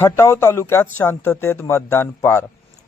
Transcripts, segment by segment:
खटाव तालुक्यात शांततेत मतदान पार.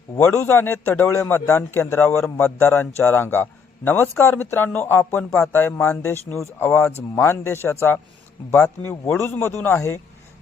वडूज आणि तडवळे मतदान केंद्रावर मतदारांच्या रांगा. नमस्कार मित्रांनो आपण पाहताय मानदेश न्यूज आवाज मानदेशाचा. बातमी वडूजमधून आहे.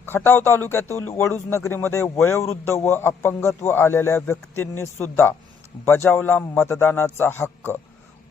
खटाव तालुक्यातील वडूज नगरीमध्ये वयोवृद्ध व अपंगत्व आलेल्या व्यक्तींनी सुद्धा बजावला मतदानाचा हक्क.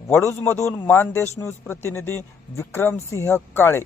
वडूजमधून मानदेश न्यूज प्रतिनिधी विक्रमसिंह काळे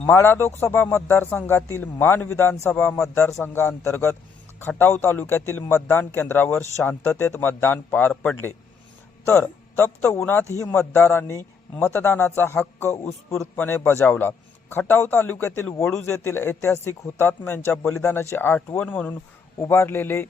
माळा लोकसभा मतदारसंघातील मान विधानसभा मतदारसंघाअंतर्गत खटाव तालुक्यातील मतदान केंद्रावर शांततेत मतदान पार पडले. तर तप्त उन्हातही मतदारांनी मतदानाचा हक्क उत्स्फूर्तपणे बजावला. खटाव तालुक्यातील वडूज येथील ऐतिहासिक हुतात्म्यांच्या बलिदानाची आठवण म्हणून उभारलेले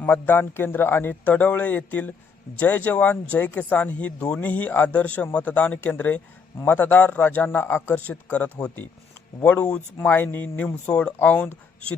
मतदान केंद्र आणि तडवळे येथील जय जवान जय किसान ही दोन्हीही आदर्श मतदान केंद्रे मतदार राजांना आकर्षित करत होती. वडूज मायनी निमसोड औंध सिद्ध